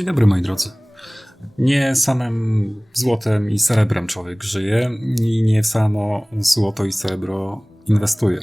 Dzień dobry moi drodzy. Nie samym złotem i srebrem człowiek żyje i nie samo złoto i srebro inwestuje.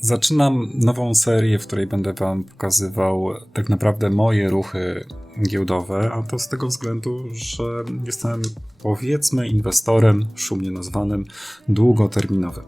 Zaczynam nową serię, w której będę Wam pokazywał tak naprawdę moje ruchy giełdowe, a to z tego względu, że jestem powiedzmy inwestorem, szumnie nazwanym, długoterminowym.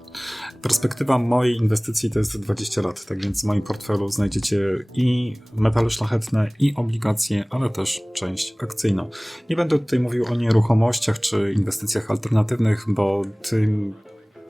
Perspektywa mojej inwestycji to jest 20 lat, tak więc w moim portfelu znajdziecie i metale szlachetne, i obligacje, ale też część akcyjną. Nie będę tutaj mówił o nieruchomościach czy inwestycjach alternatywnych, bo tym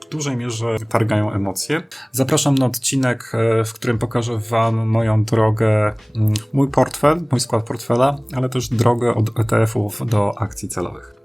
w dużej mierze targają emocje. Zapraszam na odcinek, e, w którym pokażę Wam moją drogę, mm, mój portfel, mój skład portfela, ale też drogę od ETF-ów do akcji celowych.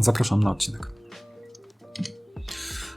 Zapraszam na odcinek.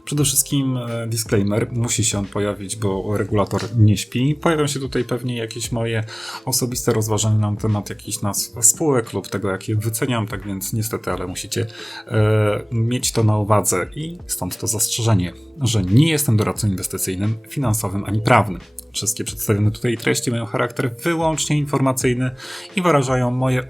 Przede wszystkim e, disclaimer, musi się on pojawić, bo regulator nie śpi. Pojawią się tutaj pewnie jakieś moje osobiste rozważania na temat jakichś nazw spółek lub tego, jakie wyceniam, tak więc niestety, ale musicie e, mieć to na uwadze i stąd to zastrzeżenie, że nie jestem doradcą inwestycyjnym, finansowym ani prawnym. Wszystkie przedstawione tutaj treści mają charakter wyłącznie informacyjny i wyrażają moje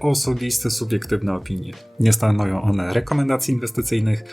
osobiste, subiektywne opinie. Nie stanowią one rekomendacji inwestycyjnych,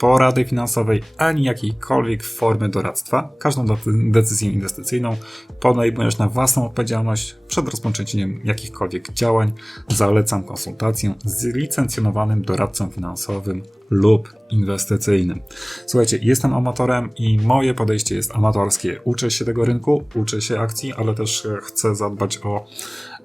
porady finansowej, ani jakiejkolwiek formy doradztwa. Każdą decyzję inwestycyjną podejmujesz na własną odpowiedzialność przed rozpoczęciem jakichkolwiek działań. Zalecam konsultację z licencjonowanym doradcą finansowym lub inwestycyjnym. Słuchajcie, jestem amatorem i moje podejście jest amatorskie. Uczę się tego rynku, uczę się akcji, ale też chcę zadbać o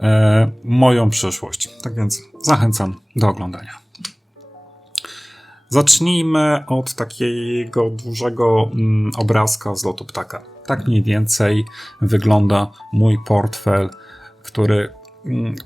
e, moją przyszłość. Tak więc zachęcam do oglądania. Zacznijmy od takiego dużego mm, obrazka z lotu ptaka. Tak mniej więcej wygląda mój portfel, który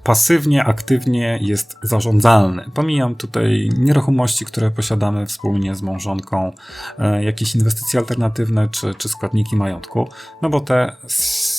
pasywnie, aktywnie jest zarządzalny. Pomijam tutaj nieruchomości, które posiadamy wspólnie z małżonką, e, jakieś inwestycje alternatywne czy, czy składniki majątku, no bo te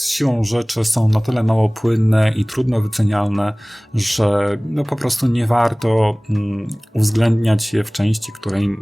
siłą rzeczy są na tyle mało płynne i trudno wycenialne, że no po prostu nie warto mm, uwzględniać je w części, której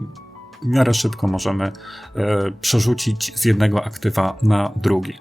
w miarę szybko możemy e, przerzucić z jednego aktywa na drugi.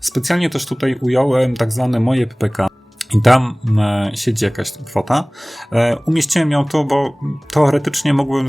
Specjalnie też tutaj ująłem tak zwane moje PPK. I tam e, siedzi jakaś kwota. E, umieściłem ją tu, bo teoretycznie mogłem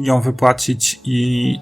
ją wypłacić i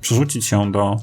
przerzucić ją do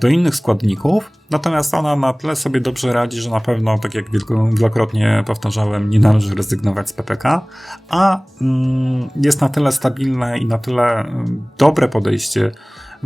do innych składników, natomiast ona na tyle sobie dobrze radzi, że na pewno, tak jak wielokrotnie powtarzałem, nie należy rezygnować z PPK, a mm, jest na tyle stabilne i na tyle mm, dobre podejście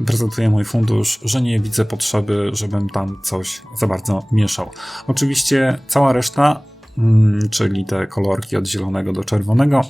prezentuje mój fundusz, że nie widzę potrzeby, żebym tam coś za bardzo mieszał. Oczywiście cała reszta, mm, czyli te kolorki od zielonego do czerwonego,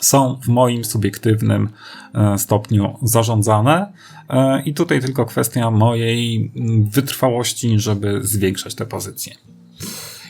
są w moim subiektywnym e, stopniu zarządzane. E, I tutaj tylko kwestia mojej wytrwałości, żeby zwiększać te pozycje.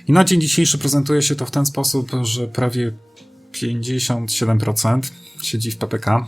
I na dzień dzisiejszy prezentuje się to w ten sposób, że prawie 57% siedzi w PPK.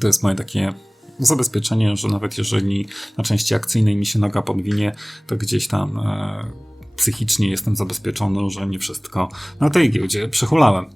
To jest moje takie zabezpieczenie, że nawet jeżeli na części akcyjnej mi się noga podwinie, to gdzieś tam e, psychicznie jestem zabezpieczony, że nie wszystko na tej giełdzie przechulałem.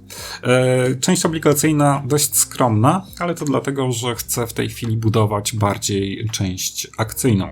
E, część obligacyjna dość skromna, ale to dlatego, że chcę w tej chwili budować bardziej część akcyjną.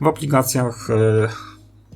W obligacjach e,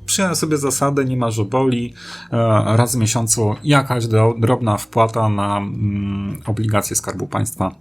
przyjąłem sobie zasadę, nie ma, że boli. E, raz w miesiącu jakaś drobna wpłata na mm, obligacje Skarbu Państwa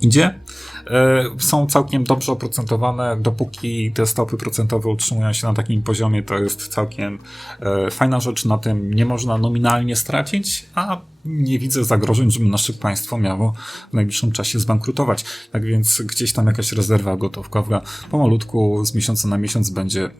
idzie. E, są całkiem dobrze oprocentowane, dopóki te stopy procentowe utrzymują się na takim poziomie, to jest całkiem e, fajna rzecz, na tym nie można nominalnie stracić, a nie widzę zagrożeń, żeby nasze państwo miało w najbliższym czasie zbankrutować. Tak więc gdzieś tam jakaś rezerwa gotówkowa pomalutku z miesiąca na miesiąc będzie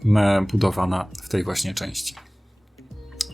budowana w tej właśnie części.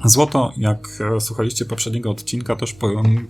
Złoto, jak e, słuchaliście poprzedniego odcinka, też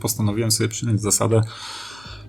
postanowiłem sobie przyjąć zasadę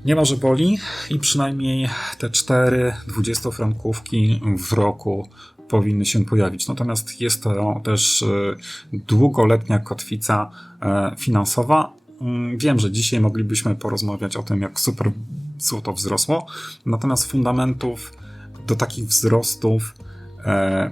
nie ma, że boli i przynajmniej te cztery 20-frankówki w roku powinny się pojawić. Natomiast jest to też e, długoletnia kotwica e, finansowa. Mm, wiem, że dzisiaj moglibyśmy porozmawiać o tym, jak super złoto wzrosło, natomiast fundamentów do takich wzrostów e,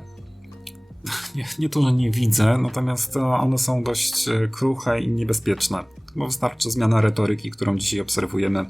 nie, nie to, że nie widzę, natomiast one są dość kruche i niebezpieczne, bo wystarczy zmiana retoryki, którą dzisiaj obserwujemy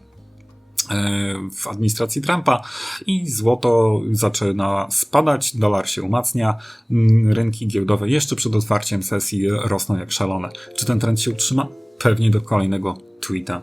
w administracji Trumpa i złoto zaczyna spadać, dolar się umacnia, mm, rynki giełdowe jeszcze przed otwarciem sesji rosną jak szalone. Czy ten trend się utrzyma? Pewnie do kolejnego tweeta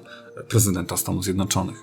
prezydenta Stanów Zjednoczonych.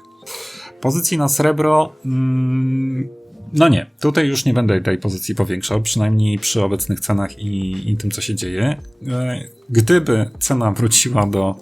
Pozycji na srebro. Mm, no nie, tutaj już nie będę tej pozycji powiększał, przynajmniej przy obecnych cenach i, i tym, co się dzieje. E, gdyby cena wróciła do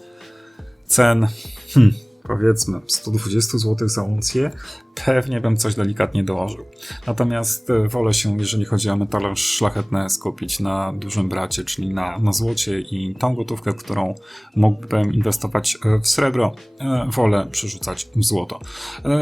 cen. Hmm, powiedzmy 120 zł za uncję, pewnie bym coś delikatnie dołożył. Natomiast e, wolę się, jeżeli chodzi o metale szlachetne, skupić na dużym bracie, czyli na, na złocie i tą gotówkę, którą mógłbym inwestować e, w srebro, e, wolę przerzucać w złoto.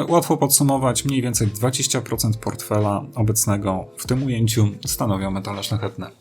Łatwo podsumować, mniej więcej 20% portfela obecnego w tym ujęciu stanowią metale szlachetne.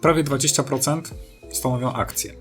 Prawie 20% stanowią akcje.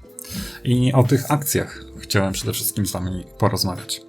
I o tych akcjach chciałem przede wszystkim z Wami porozmawiać.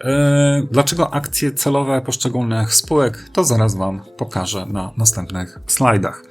E, dlaczego akcje celowe poszczególnych spółek, to zaraz Wam pokażę na następnych slajdach.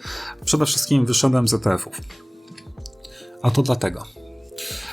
Przede wszystkim wyszedłem z ETF-ów. A to dlatego.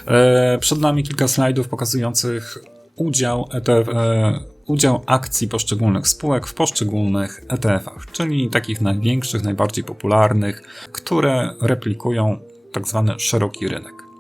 E, przed nami kilka slajdów pokazujących udział, ETF, e, udział akcji poszczególnych spółek w poszczególnych ETF-ach, czyli takich największych, najbardziej popularnych, które replikują tak zwany szeroki rynek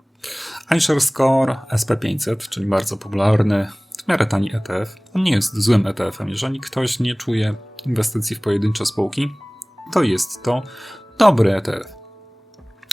iShares Score SP500, czyli bardzo popularny, w miarę tani ETF. On nie jest złym ETF-em. Jeżeli ktoś nie czuje inwestycji w pojedyncze spółki, to jest to dobry ETF.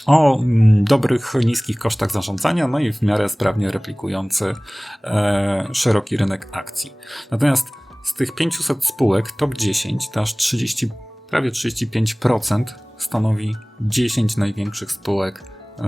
O mm, dobrych, niskich kosztach zarządzania, no i w miarę sprawnie replikujący e, szeroki rynek akcji. Natomiast z tych 500 spółek top 10 to aż 30, prawie 35% stanowi 10 największych spółek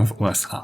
w USA.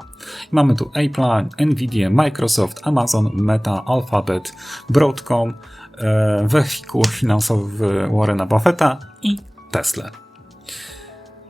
Mamy tu Apple, Nvidia, Microsoft, Amazon, Meta, Alphabet, Broadcom, e, wehikuł finansowy Warrena Buffetta i Tesla.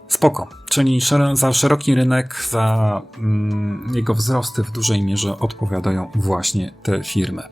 Spoko, czyli za szeroki rynek, za mm, jego wzrosty w dużej mierze odpowiadają właśnie te firmy.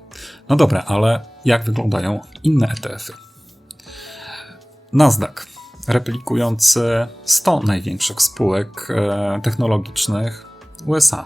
No dobra, ale jak wyglądają inne ETF-y? Nasdaq replikujący 100 największych spółek e, technologicznych USA.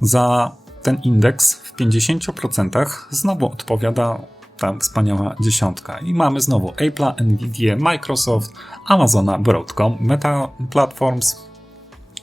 Za ten indeks w 50% znowu odpowiada ta wspaniała dziesiątka. I mamy znowu Apple, Nvidia, Microsoft, Amazona, Broadcom, Meta Platforms,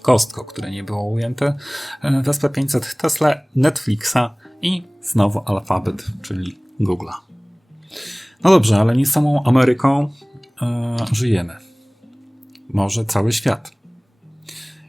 Costco, które nie było ujęte, e, w SP500 Tesla, Netflixa i znowu Alphabet, czyli Google'a. No dobrze, ale nie samą Ameryką żyjemy. Może cały świat.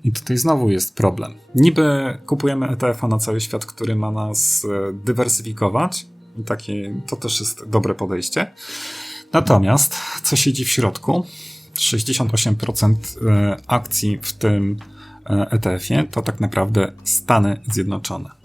I tutaj znowu jest problem. Niby kupujemy ETF-a na cały świat, który ma nas e, dywersyfikować. I takie, to też jest dobre podejście. Natomiast, co siedzi w środku? 68% e, akcji w tym ETF-ie e to tak naprawdę Stany Zjednoczone.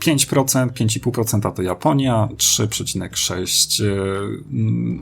5%, 5,5% to Japonia, 3,6% e,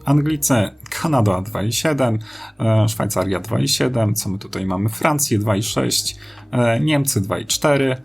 Anglicy, Kanada 2,7%, e, Szwajcaria 2,7%, co my tutaj mamy? Francję 2,6%, e, Niemcy 2,4%,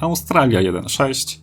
Australia 1,6%,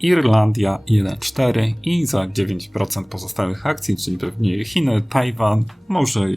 Irlandia 1,4 i za 9% pozostałych akcji, czyli pewnie Chiny, Tajwan, może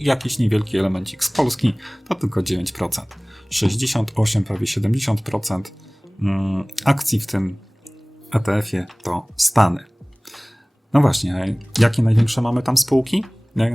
jakiś niewielki elemencik z Polski, to tylko 9%. 68, prawie 70% Mm, akcji w tym ETF-ie to Stany. No właśnie, jakie największe mamy tam spółki?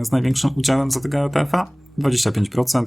Z największym udziałem za tego ETF-a? 25%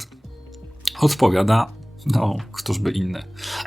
odpowiada no, któż by inny.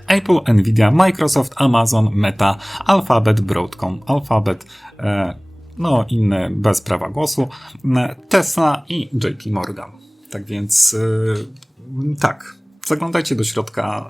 Apple, Nvidia, Microsoft, Amazon, Meta, Alphabet, Broadcom, Alphabet, e, no inne bez prawa głosu, e, Tesla i JP Morgan. Tak więc e, tak, zaglądajcie do środka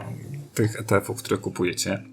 tych ETF-ów, które kupujecie.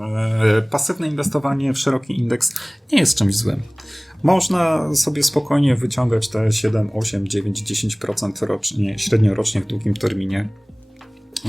E, pasywne inwestowanie w szeroki indeks nie jest czymś złym. Można sobie spokojnie wyciągać te 7, 8, 9, 10% rocznie, średnio rocznie w długim terminie.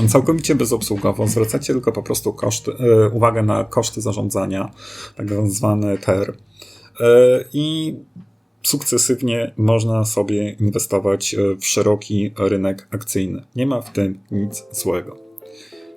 Całkowicie bezobsługowo. Zwracacie tylko po prostu e, uwagę na koszty zarządzania, tak zwane TER. E, I sukcesywnie można sobie inwestować w szeroki rynek akcyjny. Nie ma w tym nic złego.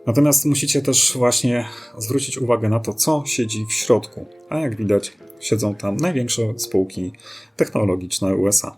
Natomiast musicie też właśnie zwrócić uwagę na to, co siedzi w środku. A jak widać, siedzą tam największe spółki technologiczne USA.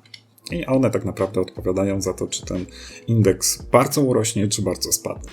I one tak naprawdę odpowiadają za to, czy ten indeks bardzo urośnie, czy bardzo spadnie.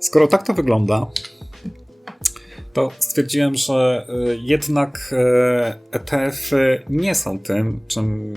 Skoro tak to wygląda, to stwierdziłem, że y, jednak ETF-y e nie są tym, czym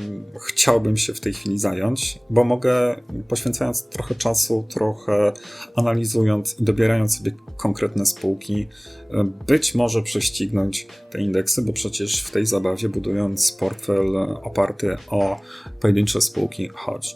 chciałbym się w tej chwili zająć, bo mogę, poświęcając trochę czasu, trochę analizując i dobierając sobie konkretne spółki, y, być może prześcignąć te indeksy, bo przecież w tej zabawie, budując portfel oparty o pojedyncze spółki, chodzi.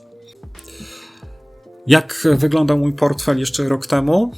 Jak wyglądał mój portfel jeszcze rok temu?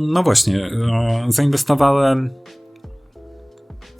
No właśnie, e, zainwestowałem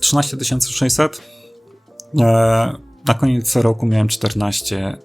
13 600. Na koniec roku miałem 14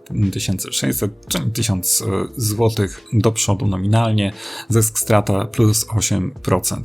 600, czyli 1000 zł do przodu nominalnie, zysk strata plus 8%.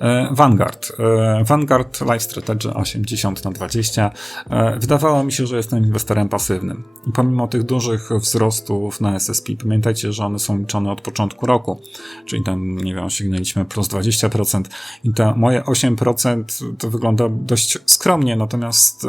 E, Vanguard. E, Vanguard Life Strategy 80 na 20. E, wydawało mi się, że jestem inwestorem pasywnym. I pomimo tych dużych wzrostów na SSP, pamiętajcie, że one są liczone od początku roku, czyli tam, nie wiem, osiągnęliśmy plus 20% i to moje 8% to wygląda dość skromnie, natomiast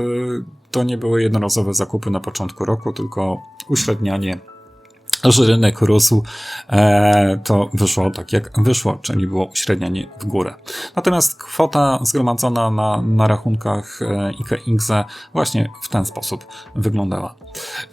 to nie były jednorazowe zakupy na początku roku, tylko uśrednianie że rynek rósł, e, to wyszło tak jak wyszło, czyli było uśrednianie w górę. Natomiast kwota zgromadzona na, na rachunkach e, IKX właśnie w ten sposób wyglądała.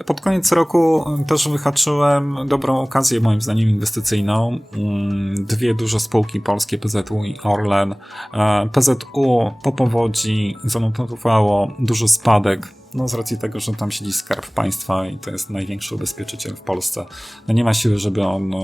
Pod koniec roku też wyhaczyłem dobrą okazję, moim zdaniem, inwestycyjną. Mm, dwie duże spółki polskie, PZU i Orlen. E, PZU po powodzi zanotowało duży spadek no z racji tego, że tam siedzi skarb państwa i to jest największy ubezpieczyciel w Polsce, no nie ma siły, żeby on e,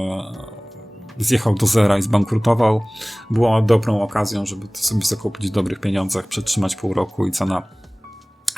zjechał do zera i zbankrutował. Było dobrą okazją, żeby to sobie zakupić w dobrych pieniądzach, przetrzymać pół roku i cena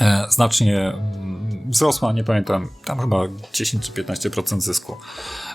e, znacznie mm, wzrosła, nie pamiętam, tam chyba 10 czy 15% zysku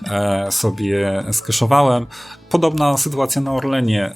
e, sobie skeszowałem. Podobna sytuacja na Orlenie.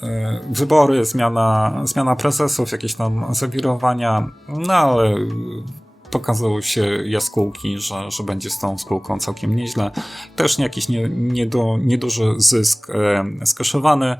Wybory, zmiana, zmiana prezesów, jakieś tam zawirowania, no ale pokazały się jaskółki, że, że będzie z tą spółką całkiem nieźle. Też jakiś nie, nie do, nieduży zysk e, skaszowany. E,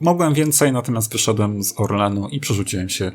mogłem więcej, natomiast wyszedłem z Orlenu i przerzuciłem się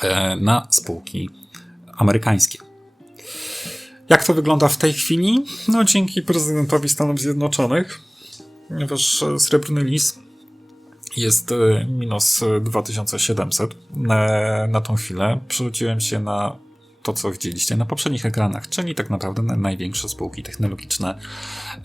e, na spółki amerykańskie. Jak to wygląda w tej chwili? No dzięki prezydentowi Stanów Zjednoczonych, ponieważ srebrny lis jest e, minus 2700 na, na tą chwilę. Przerzuciłem się na to, co widzieliście na poprzednich ekranach, czyli tak naprawdę największe spółki technologiczne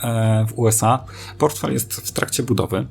e, w USA. Portfel jest w trakcie budowy.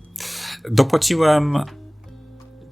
Dopłaciłem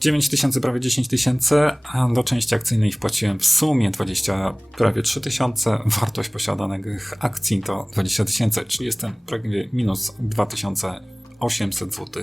9 tysięcy, prawie 10 tysięcy, a do części akcyjnej wpłaciłem w sumie 20, prawie 3 tysiące. Wartość posiadanych akcji to 20 tysięcy, czyli jestem prawie minus 2800 zł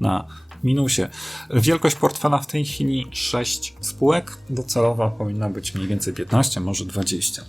na minusie. Wielkość portfela w tej chwili 6 spółek, docelowa powinna być mniej więcej 15, może 20.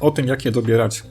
O tym, jak je dobierać,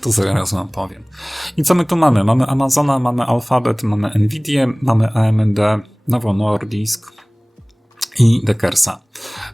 to zaraz wam powiem. I co my tu mamy? Mamy Amazona, mamy Alphabet, mamy Nvidia, mamy AMD, Novo Nordisk, i Deckersa.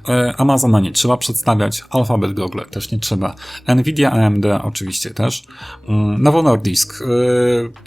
E, Amazona nie trzeba przedstawiać, Alphabet Google też nie trzeba, Nvidia, AMD oczywiście też. Mm, Novo Nordisk, e,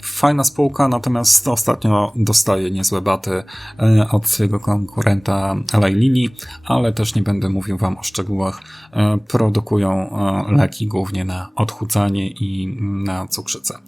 fajna spółka, natomiast ostatnio dostaje niezłe baty e, od swojego konkurenta Eli Lilly, ale też nie będę mówił wam o szczegółach. Produkują leki głównie na odchudzanie i na cukrzycę.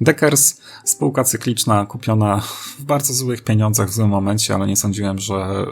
Deckers, spółka cykliczna, kupiona w bardzo złych pieniądzach w złym momencie, ale nie sądziłem, że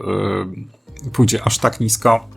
pójdzie aż tak nisko.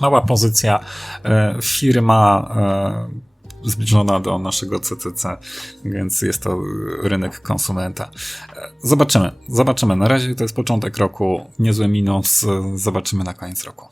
Mała pozycja, e, firma e, zbliżona do naszego CCC, więc jest to rynek konsumenta. E, zobaczymy, zobaczymy. Na razie to jest początek roku, niezły minus, zobaczymy na koniec roku.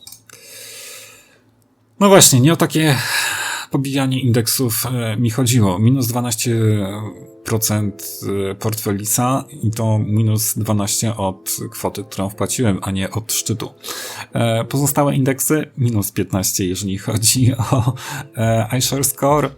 No właśnie, nie o takie pobijanie indeksów mi chodziło. Minus 12 Y, portfelisa i to minus 12 od kwoty, którą wpłaciłem, a nie od szczytu. E, pozostałe indeksy minus 15, jeżeli chodzi o e, iShare Score.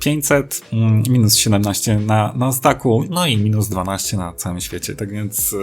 500, mm, minus 17 na Nasdaqu, no i minus 12 na całym świecie. Tak więc e,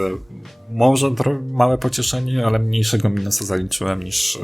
może małe pocieszenie, ale mniejszego minusa zaliczyłem niż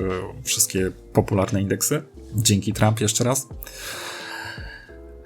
wszystkie popularne indeksy. Dzięki Trump jeszcze raz.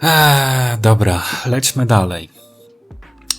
Eee, dobra, lećmy dalej.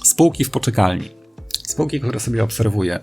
Spółki w poczekalni. Spółki, które sobie obserwuję.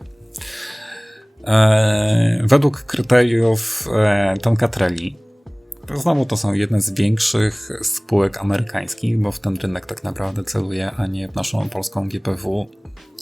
Eee, według kryteriów e, Tomka Trelli Znowu to są jedne z większych spółek amerykańskich, bo w ten rynek tak naprawdę celuje, a nie w naszą polską GPW.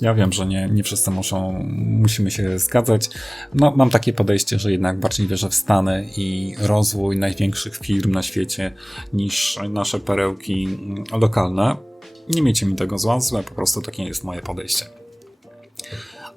Ja wiem, że nie, nie wszyscy muszą, musimy się zgadzać. No, mam takie podejście, że jednak bardziej wierzę w Stany i rozwój największych firm na świecie niż nasze perełki lokalne. Nie miejcie mi tego zła, złe, po prostu takie jest moje podejście.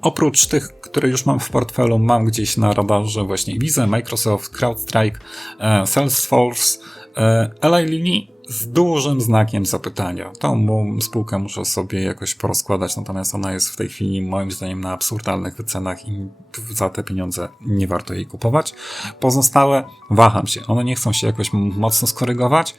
Oprócz tych, które już mam w portfelu, mam gdzieś na radarze właśnie Visa, Microsoft, CrowdStrike, e, Salesforce, e, Eli Lilly z dużym znakiem zapytania. Tą spółkę muszę sobie jakoś porozkładać, natomiast ona jest w tej chwili moim zdaniem na absurdalnych wycenach i za te pieniądze nie warto jej kupować. Pozostałe waham się. One nie chcą się jakoś mocno skorygować,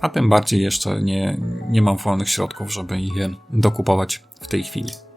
a tym bardziej jeszcze nie, nie mam wolnych środków, żeby je dokupować w tej chwili.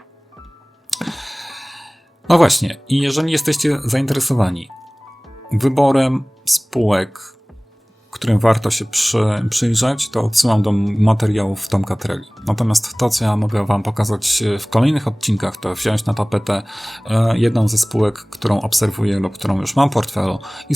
No właśnie, i jeżeli jesteście zainteresowani wyborem spółek którym warto się przy, przyjrzeć, to odsyłam do materiałów Tomka Treli. Natomiast to, co ja mogę Wam pokazać w kolejnych odcinkach, to wziąć na tapetę e, jedną ze spółek, którą obserwuję lub którą już mam w portfelu i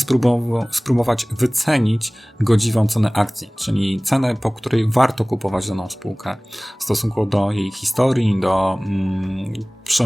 spróbować wycenić godziwą cenę akcji, czyli cenę, po której warto kupować daną spółkę w stosunku do jej historii, do mm,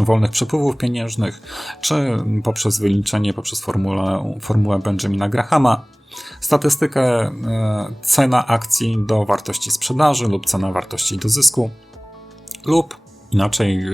wolnych przepływów pieniężnych, czy poprzez wyliczenie, poprzez formułę, formułę Benjamina Grahama, statystykę e, cena akcji do wartości sprzedaży lub cena wartości do zysku lub inaczej e,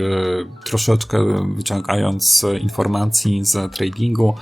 troszeczkę wyciągając informacji z tradingu,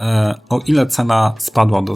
e, o ile cena spadła do,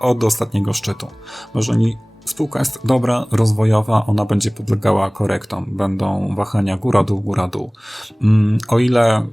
od ostatniego szczytu. Jeżeli spółka jest dobra, rozwojowa, ona będzie podlegała korektom, będą wahania góra-dół, góra-dół. Mm, o ile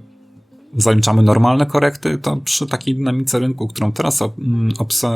zaliczamy normalne korekty, to przy takiej dynamice rynku, którą teraz mm,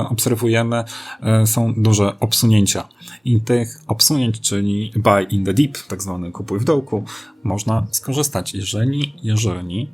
obserwujemy, e, są duże obsunięcia. I tych obsunięć, czyli buy in the deep, tak zwany kupuj w dołku, można skorzystać, jeżeli, jeżeli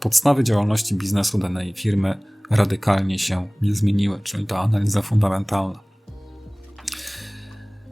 podstawy działalności biznesu danej firmy radykalnie się nie zmieniły, czyli ta analiza fundamentalna.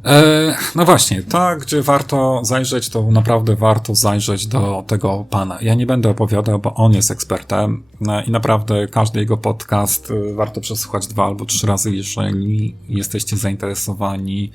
E, no właśnie, tak, gdzie warto zajrzeć, to naprawdę warto zajrzeć do tego pana. Ja nie będę opowiadał, bo on jest ekspertem no i naprawdę każdy jego podcast e, warto przesłuchać dwa albo trzy razy, jeżeli jesteście zainteresowani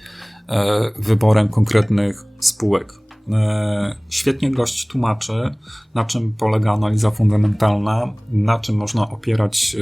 e, wyborem konkretnych spółek. Świetnie gość tłumaczy, na czym polega analiza fundamentalna, na czym można opierać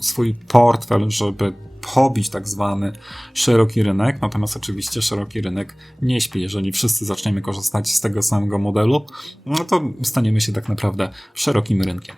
swój portfel, żeby pobić tak zwany szeroki rynek, natomiast oczywiście szeroki rynek nie śpi. Jeżeli wszyscy zaczniemy korzystać z tego samego modelu, no to staniemy się tak naprawdę szerokim rynkiem.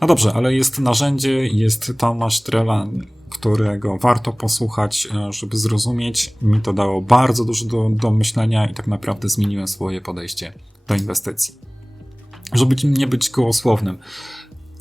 No dobrze, ale jest narzędzie, jest Tomasz Trela, którego warto posłuchać, e, żeby zrozumieć. Mi to dało bardzo dużo do, do myślenia i tak naprawdę zmieniłem swoje podejście do inwestycji. Żeby nie być gołosłownym,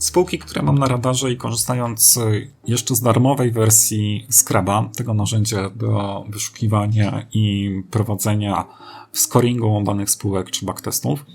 spółki, które mam na radarze i korzystając jeszcze z darmowej wersji Scraba, tego narzędzia do wyszukiwania i prowadzenia scoringu danych spółek czy backtestów,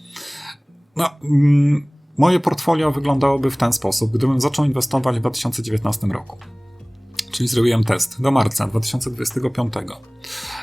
no, mm, moje portfolio wyglądałoby w ten sposób, gdybym zaczął inwestować w 2019 roku. Czyli zrobiłem test do marca 2025.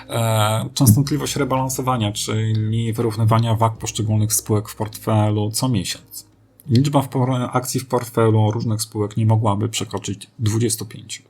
E, częstotliwość rebalansowania, czyli wyrównywania wag poszczególnych spółek w portfelu co miesiąc. Liczba akcji w portfelu różnych spółek nie mogłaby przekroczyć 25.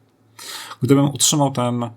Gdybym utrzymał ten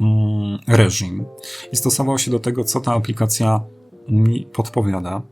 mm, reżim i stosował się do tego, co ta aplikacja mi podpowiada,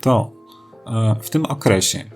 to e, w tym okresie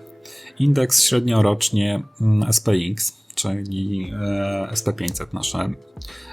indeks średniorocznie mm, SPX, czyli e, SP500 nasze,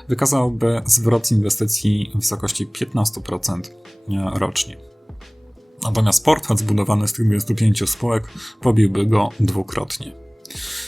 wykazałby zwrot inwestycji w wysokości 15% e, rocznie. Natomiast portfel zbudowany z tych 25 spółek pobiłby go dwukrotnie.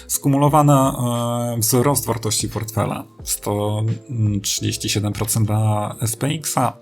Skumulowany e, wzrost wartości portfela 137% dla SPX-a,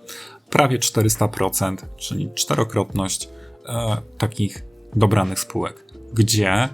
prawie 400%, czyli czterokrotność e, takich dobranych spółek. Gdzie,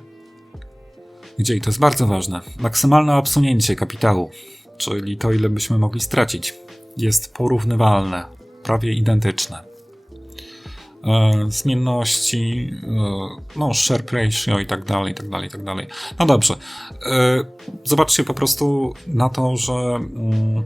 gdzie, i to jest bardzo ważne, maksymalne obsunięcie kapitału, czyli to ile byśmy mogli stracić, jest porównywalne, prawie identyczne. E, zmienności, e, no, Sharp ratio i tak dalej, i tak dalej, i tak dalej. No dobrze. E, zobaczcie po prostu na to, że mm,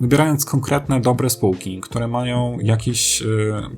wybierając konkretne, dobre spółki, które mają jakieś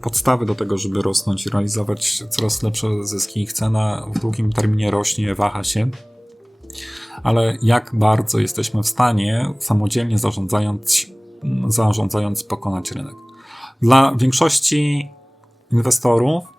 podstawy do tego, żeby rosnąć i realizować coraz lepsze zyski, ich cena w długim terminie rośnie, waha się, ale jak bardzo jesteśmy w stanie samodzielnie zarządzając, zarządzając pokonać rynek. Dla większości inwestorów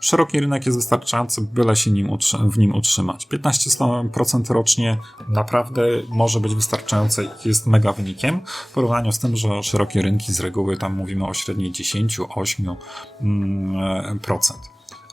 szeroki rynek jest wystarczający, byle się nim w nim utrzymać. 15% rocznie naprawdę może być wystarczające i jest mega wynikiem w porównaniu z tym, że szerokie rynki z reguły tam mówimy o średniej 10-8%.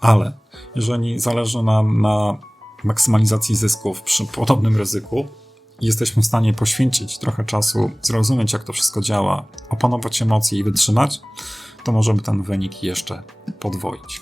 Ale jeżeli zależy nam na maksymalizacji zysków przy podobnym ryzyku, jesteśmy w stanie poświęcić trochę czasu, zrozumieć jak to wszystko działa, opanować emocje i wytrzymać, to możemy ten wynik jeszcze podwoić.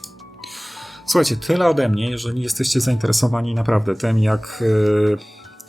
Słuchajcie, tyle ode mnie. Jeżeli jesteście zainteresowani naprawdę tym, jak yy,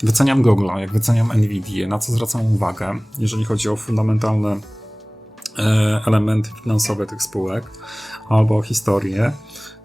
wyceniam Google, jak wyceniam Nvidia, na co zwracam uwagę, jeżeli chodzi o fundamentalne yy, elementy finansowe tych spółek albo historię,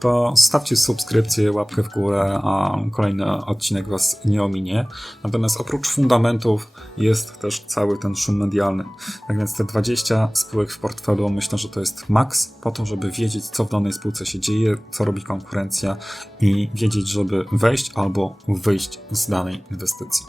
to stawcie subskrypcję, łapkę w górę, a kolejny odcinek Was nie ominie. Natomiast oprócz fundamentów jest też cały ten szum medialny. Tak więc te 20 spółek w portfelu myślę, że to jest maks po to, żeby wiedzieć, co w danej spółce się dzieje, co robi konkurencja i wiedzieć, żeby wejść albo wyjść z danej inwestycji.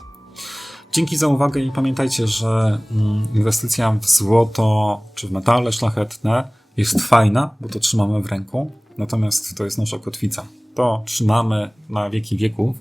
Dzięki za uwagę i pamiętajcie, że mm, inwestycja w złoto czy w metale szlachetne jest fajna, bo to trzymamy w ręku, Natomiast to jest nasza kotwica. To trzymamy na wieki wieków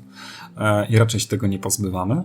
e, i raczej się tego nie pozbywamy.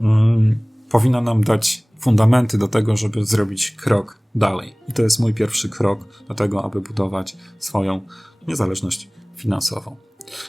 Mm, powinno nam dać fundamenty do tego, żeby zrobić krok dalej. I to jest mój pierwszy krok do tego, aby budować swoją niezależność finansową.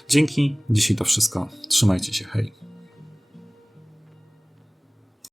Dzięki, dzisiaj to wszystko. Trzymajcie się, hej.